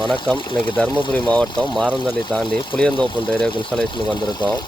வணக்கம். இன்றைக்கி தருமபுரி மாவட்டம் மாரந்தள்ளி தாண்டி புளியந்தோப்பம் ஏரியாவுக்கு இன்ஸ்டாலேஷனுக்கு வந்திருக்கோம்.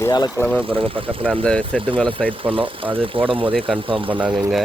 வியாழக்கிழமை பாருங்கள் பக்கத்தில் அந்த செட்டு மேலே சைட் பண்ணோம். அது போடும் போதே கன்ஃபார்ம் பண்ணாங்க இங்கே.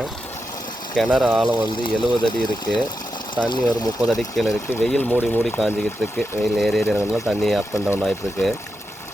கிணறு ஆழம் வந்து எழுபது அடி இருக்குது தண்ணி ஒரு முப்பது அடி கீழே இருக்குது வெயில் மூடி மூடி காஞ்சிக்கிட்டு இருக்கு. வெயில் ஏறி ஏறினால தண்ணி அப் அண்ட் டவுன் ஆகிட்டுருக்கு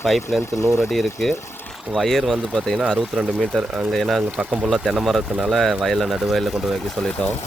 பைப் லென்த் நூறு அடி இருக்குது வயர் வந்து பார்த்திங்கன்னா அறுபத்தி ரெண்டு மீட்டர் அங்கே ஏன்னா அங்கே பக்கம் ஃபுல்லாக தென்னை மரம் இருக்கனால வயலில் நடுவயலில் கொண்டு வைக்க சொல்லிட்டோம்.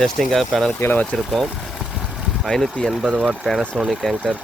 டெஸ்டிங்காக பேனல் கீழே வச்சுருக்கோம். ஐநூற்றி எண்பது watt Panasonic Anchor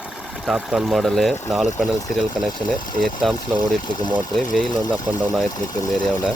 Topcon model நாலு பேனல் சீரியல் கனெக்ஷனு எட்டு ஆம்ஸில் ஓடிட்டுருக்கு மோட்ரு வெயில் வந்து அப் அண்ட் டவுன் ஆகிட்டுருக்கு இந்த ஏரியாவில்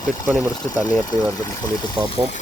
ஃபிட் பண்ணி முடிச்சுட்டு தண்ணி எப்படி வருதுன்னு சொல்லிட்டு பார்ப்போம்.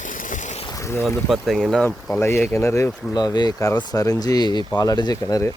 இது வந்து பார்த்தீங்கன்னா பழைய கிணறு ஃபுல்லாகவே கரை சரிஞ்சு பாலடைஞ்ச கிணறு.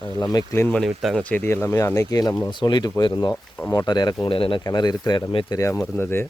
அது எல்லாமே க்ளீன் பண்ணி விட்டாங்க. செடி எல்லாமே அன்னைக்கே நம்ம சொல்லிட்டு போயிருந்தோம். மோட்டார் இறக்க முடியாது ஏன்னா கிணறு இருக்கிற இடமே தெரியாமல் இருந்தது.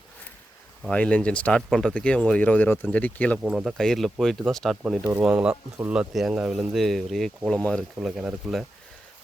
ஆயில் இன்ஜின் ஸ்டார்ட் பண்ணுறதுக்கே அவங்க ஒரு இருபது இருபத்தஞ்சு அடி கீழே போனால் தான் கயிறில் போயிட்டு தான் ஸ்டார்ட் பண்ணிட்டு வருவாங்களாம். ஃபுல்லாக தேங்காய் விழுந்து ஒரே கோலமாக இருக்குள்ள கிணறுக்குள்ளே.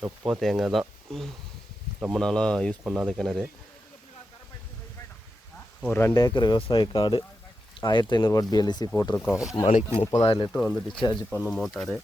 ரொம்ப தேங்காய் தான். ரொம்ப நாளாக யூஸ் பண்ணாத கிணறு. ஒரு ரெண்டு ஏக்கர் விவசாய காடு. ஆயிரத்தி ஐநூறு வாட் பிஎல்சி போட்டிருக்கோம். மணிக்கு முப்பதாயிரம் லிட்டர் வந்து டிஸ்சார்ஜ் பண்ணும் மோட்டாரு.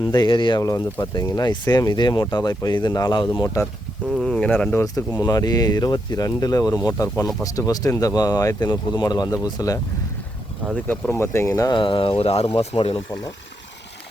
இந்த ஏரியாவில் வந்து பார்த்தீங்கன்னா சேம் இதே மோட்டார் தான். இப்போ இது நாலாவது மோட்டார். ஏன்னா ரெண்டு வருஷத்துக்கு முன்னாடி இருபத்தி ரெண்டில் ஒரு மோட்டார் பண்ணோம். ஃபஸ்ட்டு ஃபஸ்ட்டு இந்த ஆயிரத்தி ஐநூறு புது மாடல் வந்த புதுசில். அதுக்கப்புறம் பார்த்தீங்கன்னா ஒரு ஆறு மாதம் முன்னாடி ஒன்று பண்ணோம்.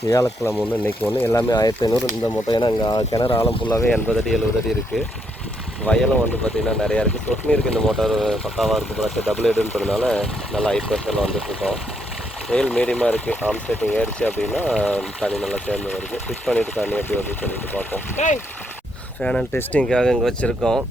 வியாழக்கிழமை ஒன்று இன்றைக்கி ஒன்று எல்லாமே ஆயிரத்தி ஐநூறு இந்த மோட்டார் ஏன்னா இங்கே கிணறு ஆழம் ஃபுல்லாகவே எண்பது அடி எழுபது அடி இருக்குது வயலும் வந்து பார்த்திங்கன்னா நிறையா இருக்குது சொட்னி இருக்குது இந்த மோட்டார் பக்காவாக இருக்குது ப்ளஸ் டபுள் எடுன்றதுனால நல்லா ஐ ப்ரெஷரில் வந்துட்டுருக்கோம் வெயில் மீடியமாக இருக்குது ஆம் செட்டிங் ஏறிச்சு அப்படின்னா தண்ணி நல்லா சேர்ந்து வருது. ஃபிட் பண்ணிவிட்டு தண்ணி எப்படி வருதுன்னு சொல்லிட்டு பார்ப்போம். ஃபேனல் டெஸ்டிங்காக இங்கே வச்சுருக்கோம்.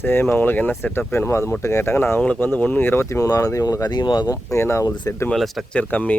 சேம் அவங்களுக்கு என்ன செட்டப் வேணுமோ அது மட்டும் கேட்டாங்க. நான் அவங்களுக்கு வந்து ஒன்று இருபத்தி மூணு ஆனது இவங்களுக்கு அதிகமாகும். ஏன்னா அவங்களுக்கு செட்டு மேலே ஸ்ட்ரக்சர் கம்மி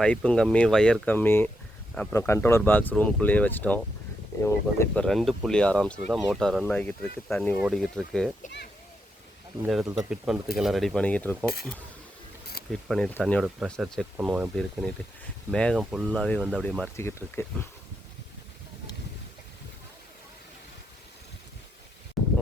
பைப்பும் கம்மி வயர் கம்மி அப்புறம் கண்ட்ரோலர் பாக்ஸ் ரூமுக்குள்ளேயே வச்சிட்டோம். இவங்களுக்கு வந்து இப்போ ரெண்டு புள்ளி ஆறாம்ஸில் தான் மோட்டார் ரன் ஆகிட்டு இருக்கு. தண்ணி ஓடிக்கிட்டு இருக்கு. இந்த இடத்துல தான் ஃபிட் பண்ணுறதுக்கு எல்லாம் ரெடி பண்ணிக்கிட்டு இருக்கோம். ஃபிட் பண்ணிவிட்டு தண்ணியோட ப்ரெஷர் செக் பண்ணுவோம் எப்படி இருக்குன்னுட்டு. மேகம் ஃபுல்லாகவே வந்து அப்படியே மறைச்சிக்கிட்டு இருக்கு.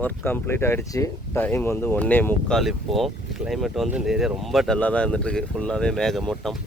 ஒர்க் கம்ப்ளீட் ஆகிடுச்சு டைம் வந்து ஒன்றே முக்கால் இப்போது கிளைமேட் வந்து இந்த ஏரியா ரொம்ப டல்லாக தான் இருந்துகிட்ருக்கு ஃபுல்லாகவே மேகமூட்டம்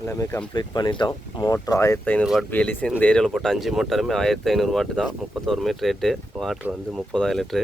எல்லாமே கம்ப்ளீட் பண்ணிட்டோம். மோட்ரு ஆயிரத்தி ஐநூறு வாட் பிஎல்சி இந்த ஏரியாவில் போட்ட அஞ்சு மோட்டருமே ஆயிரத்தி ஐநூறு வாட் தான். முப்பத்தோரு மீட்டர் ரேட்டு வாட்ரு வந்து முப்பதாயிரம் லிட்ரு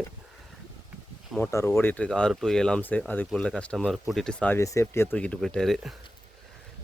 மோட்டார் ஓடிட்டுருக்கு. ஆறு டூ ஏழு ஆம்ஸு அதுக்குள்ளே கஸ்டமர் கூட்டிகிட்டு சாவியை சேஃப்டியாக தூக்கிட்டு போயிட்டாரு.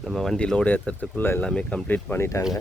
நம்ம வண்டி லோடு ஏற்றுறதுக்குள்ளே எல்லாமே கம்ப்ளீட் பண்ணிட்டாங்க.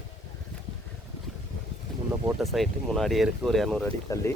முன்னே போட்ட சைட்டு முன்னாடியே இருக்குது ஒரு இரநூறு அடி தள்ளி.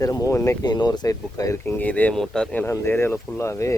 திரும்பவும் இன்றைக்கி இன்னொரு சைட் புக் ஆகிருக்கு இங்கே இதே மோட்டார். ஏன்னா அந்த ஏரியாவில் ஃபுல்லாகவே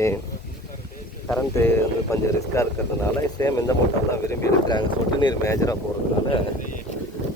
கரண்ட்டு வந்து கொஞ்சம் ரிஸ்க்காக இருக்கிறதுனால சேம் இந்த மோட்டார் தான் விரும்பி இருக்கிறாங்க சொட்டு நீர் மேஜராக போகிறதுனால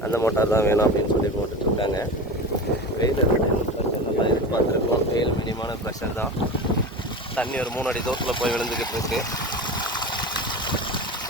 அந்த மோட்டார் தான் வேணும் அப்படின்னு சொல்லி போட்டுட்ருக்காங்க வெயில் அது நல்லா எதிர்பார்த்துருக்கோம். வெயில் மினிமான ப்ரெஷர் தான். தண்ணி ஒரு மூணு அடி தூரத்தில் போய் விழுந்துக்கிட்டு இருக்கு.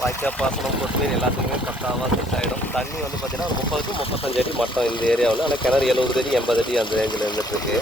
வாய்க்கால் பாசனம் பொறுத்து எல்லாத்துக்குமே பக்காவாக செட் ஆகிடும் தண்ணி வந்து பார்த்தீங்கன்னா முப்பது டு முப்பத்தஞ்சு அடி மட்டம் இந்த ஏரியாவில் ஆனால் கிணறு எழுபது அடி எண்பது அடி அந்த ரேஞ்சில் இருந்துகிட்ருக்கு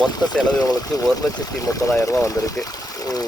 மொத்த செலவு இவங்களுக்கு ஒரு லட்சத்தி முப்பதாயிரம் ரூபா வந்திருக்கு.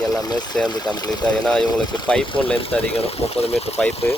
எல்லாமே சேர்ந்து கம்ப்ளீட்டாக ஏன்னா இவங்களுக்கு பைப்பும் லென்த் அதிகம் முப்பது மீட்ரு பைப்பு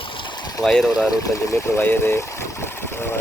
வயர் ஒரு அறுபத்தஞ்சு மீட்ரு வயரு.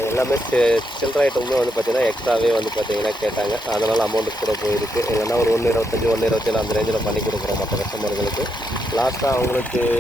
எல்லாமே சி- சில்லற ஐட்டமுமே வந்து பார்த்தீங்கன்னா எக்ஸ்ட்ராவே வந்து பார்த்தீங்கன்னா கேட்டாங்க. அதனால் அமௌண்ட்டு கூட போயிருக்கு. இல்லைன்னா ஒரு ஒன்று இருபத்தஞ்சி ஒன்று இருபத்தேழு அந்த ரேஞ்சில் பண்ணி கொடுக்குறோம் மற்ற கஸ்டமர்களுக்கு லாஸ்ட்டாக அவங்களுக்கு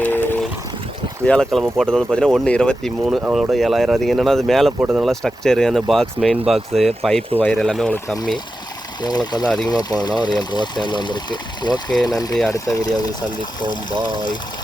வியாழக்கிழமை போட்டது வந்து பார்த்தீங்கன்னா ஒன்று இருபத்தி மூணு. அவங்களோட ஏழாயிரம். அதிகம் என்னென்னா அது மேலே போட்டதுனால ஸ்ட்ரக்சரு அந்த box main box pipe wire எல்லாமே உங்களுக்கு கம்மி. இவங்களுக்கு வந்து அதிகமாக போனோம்னா ஒரு ஏழு ரூபா சேர்ந்து வந்திருக்கு. ஓகே நன்றி. அடுத்த வீடியோவில் சந்திப்போம். பாய்